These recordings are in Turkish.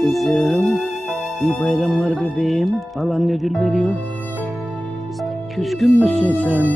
Kızım, iyi bayramlar bebeğim. Al anne ödül veriyor. Küskün müsün sen?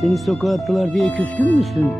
Seni sokağa attılar diye küskün müsün?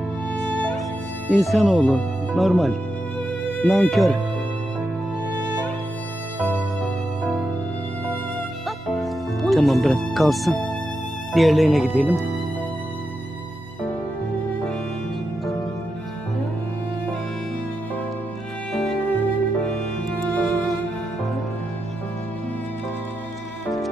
İnsanoğlu, normal. Nankör. Tamam bırak kalsın. Diğerlerine gidelim.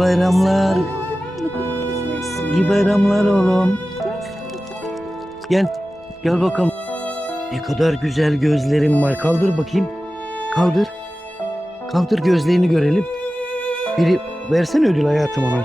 Bayramlar. İyi bayramlar oğlum. Gel. Gel bakalım. Ne kadar güzel gözlerin var. Kaldır bakayım. Kaldır. Kaldır gözlerini görelim. Biri versene ödül hayatım ona.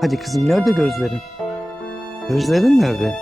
Hadi kızım nerede gözlerin? Gözlerin nerede?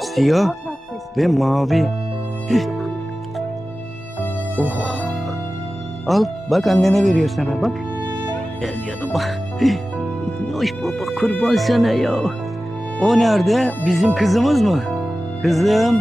Siyah ve mavi. Oh. Al bak annene veriyor sana bak. Gel yanıma. Hoş baba kurban sana ya. O nerede? Bizim kızımız mı? Kızım.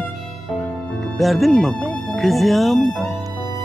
Verdin mi? Kızım.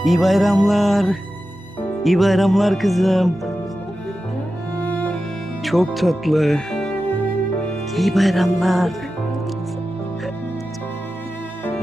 İyi bayramlar. İyi bayramlar kızım. Çok tatlı. İyi bayramlar.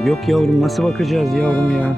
Yok yavrum nasıl bakacağız yavrum ya?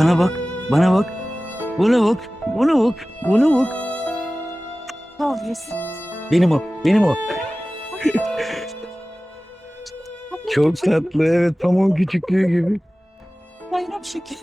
Bana bak, bana bak. Buna bak, buna bak, buna bak. Benim o, benim o. Çok tatlı, evet pamuğun küçüklüğü gibi. Bayram şeker.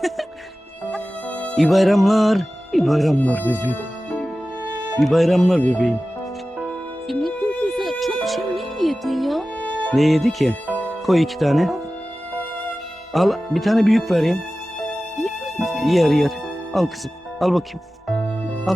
İyi bayramlar, iyi bayramlar bebeğim. İyi bayramlar bebeğim. Ne güzel. Çok şey ne yedin ya? Ne yedi ki? Koy iki tane. Al bir tane büyük vereyim. Yer yer. Al kızım. Al bakayım. Al.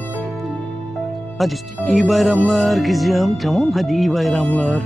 Hadi iyi bayramlar kızım. Tamam hadi iyi bayramlar.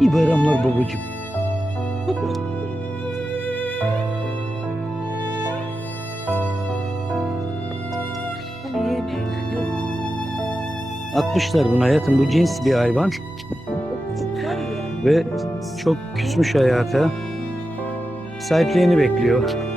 İyi bayramlar babacığım. Atmışlar bunu hayatım. Bu cins bir hayvan. Ve çok küsmüş hayata. Sahiplerini bekliyor.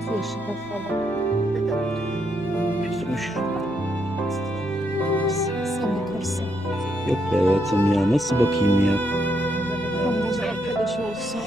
Dört yaşında falan. Küsmüş. Sen bakarsın. Yok be hayatım ya. Nasıl bakayım ya? Ondan arkadaş olsun.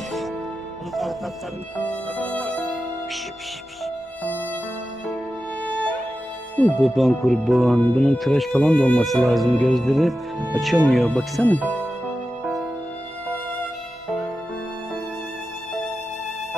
Bu baban kurban. Bunun tıraş falan da olması lazım. Gözleri açamıyor. Baksana.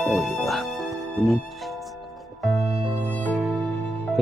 Eyvah. Bunu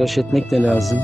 tıraş etmek de lazım.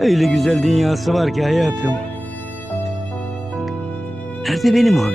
Öyle güzel dünyası var ki hayatım. Nerede benim oğlum?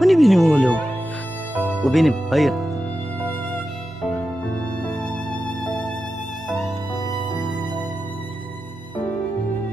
Hani benim oğlum? O benim. Hayır.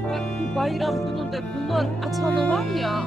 Bak bu bayram gününde bunlar atanı var ya.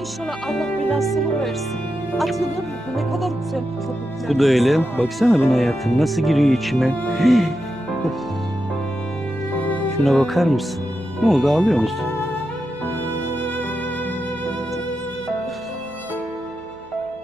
İnşallah Allah belasını versin. Atılır mı? Ne kadar güzel. Çok güzel. Bu da öyle. Baksana buna hayatım. Nasıl giriyor içime. Şuna bakar mısın? Ne oldu ağlıyor musun?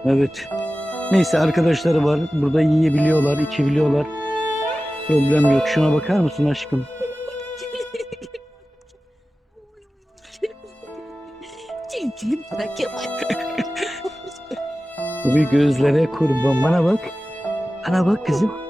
Evet. Neyse arkadaşları var. Burada yiyebiliyorlar, içebiliyorlar. Problem yok. Şuna bakar mısın aşkım? Bu bir gözlere kurban. Bana bak. Bana bak kızım.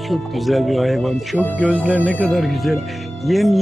Çok güzel bir hayvan. Çok gözler ne kadar güzel. Yem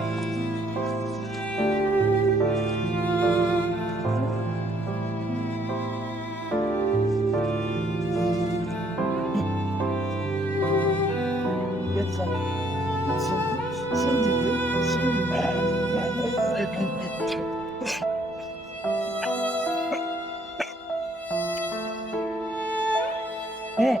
Evet.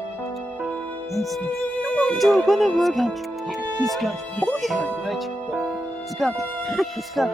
Neyse. Dur bana bak. Kıskan. Kıskan. Kıskan. Kıskan. Kıskan.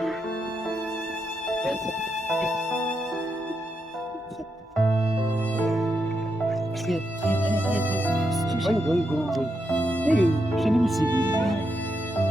Kıskan. Hayır, seni mi seveyim?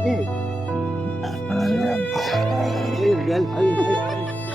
Evet. Hayır, gel. Hayır, hayır.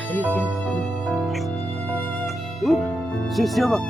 Hayır, gel. Dur. Sesine bak.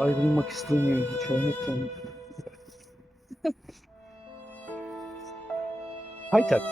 Ayrılmak istemiyor hiç olmaktan. Haytak.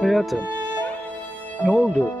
Hayatım. Ne oldu?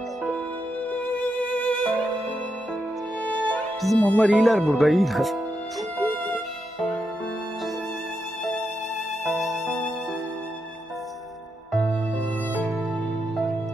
Bizim onlar iyiler burada iyiler.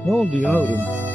Ne oldu yavrum?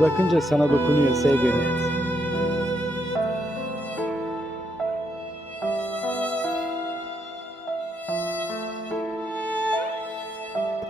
Bırakınca sana dokunuyor sev beni.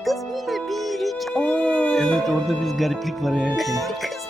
Kız bu ne bir iki. Aa. Evet orada bir gariplik var hayatım. Kız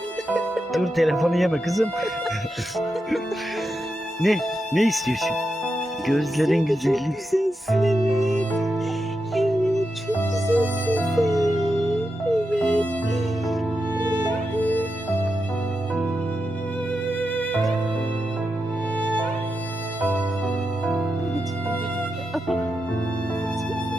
Dur telefonu yeme kızım. ne? Ne istiyorsun? Gözlerin güzelsin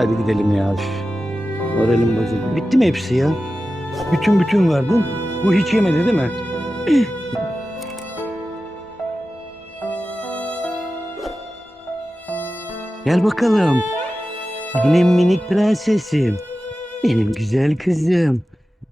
Hadi gidelim ya. Moralim bozuldu. Bitti mi hepsi ya? Bütün bütün verdin. Bu hiç yemedi değil mi? Gel bakalım. Benim minik prensesim. Benim güzel kızım.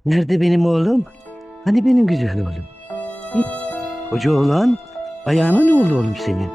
Nerede benim oğlum? Hani benim güzel oğlum? Hı? Koca oğlan, ayağına ne oldu oğlum senin?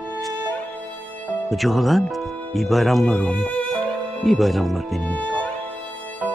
Koca oğlan, iyi bayramlar oğlum. İyi bayramlar benim oğlum.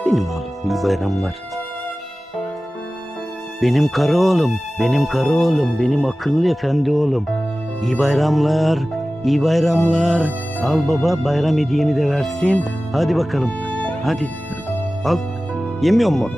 Benim oğlum, iyi bayramlar. Benim kara oğlum, benim kara oğlum, benim akıllı efendi oğlum. İyi bayramlar, iyi bayramlar. Al baba bayram hediyeni de versin. Hadi bakalım, hadi. Al, yemiyor mu?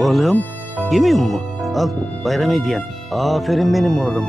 Oğlum, yemiyor mu? Al, bayram hediyen. Aferin benim oğlum.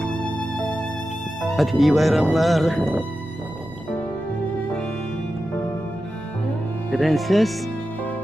Hadi iyi bayramlar. Prenses,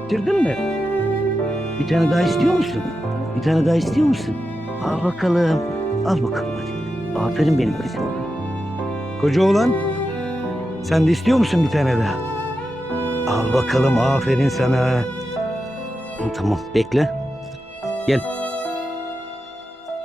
bitirdin mi? Bir tane daha istiyor musun? Bir tane daha istiyor musun? Al bakalım. Al bakalım hadi. Aferin benim kızım. Koca oğlan, sen de istiyor musun bir tane daha? Al bakalım aferin sana. Tamam bekle. Gel.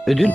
Ödül.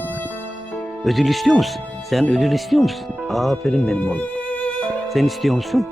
Ödül istiyor musun? Sen ödül istiyor musun? Aferin benim oğlum. Sen istiyor musun?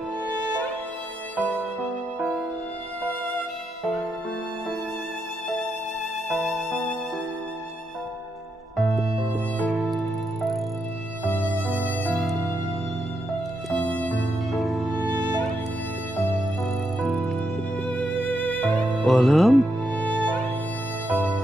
Oğlum.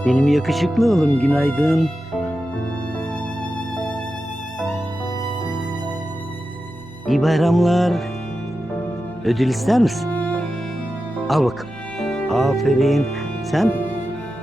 Benim yakışıklı oğlum günaydın. İyi bayramlar. Ödül ister misin? Al bakalım. Aferin. Sen?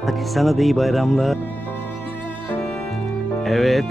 Hadi sana da iyi bayramlar. Evet.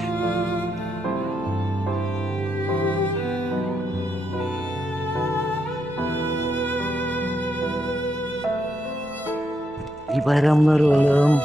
Bayramlar oğlum.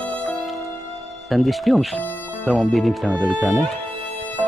Sen de istiyor musun? Tamam vereyim sana da bir tane.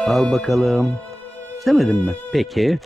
Al bakalım. İstemedin mi? Peki.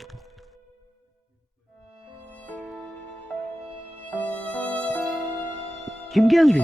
Kim geldi?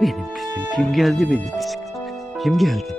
Benim kızım. Kim geldi benim kızım? Kim geldi?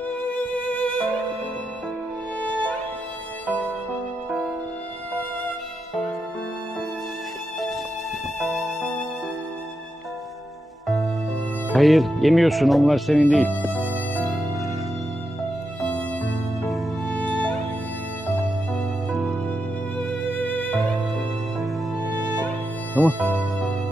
Hayır yemiyorsun onlar senin değil.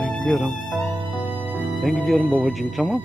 Ben gidiyorum. Ben gidiyorum babacığım tamam.